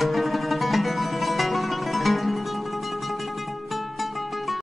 Bye.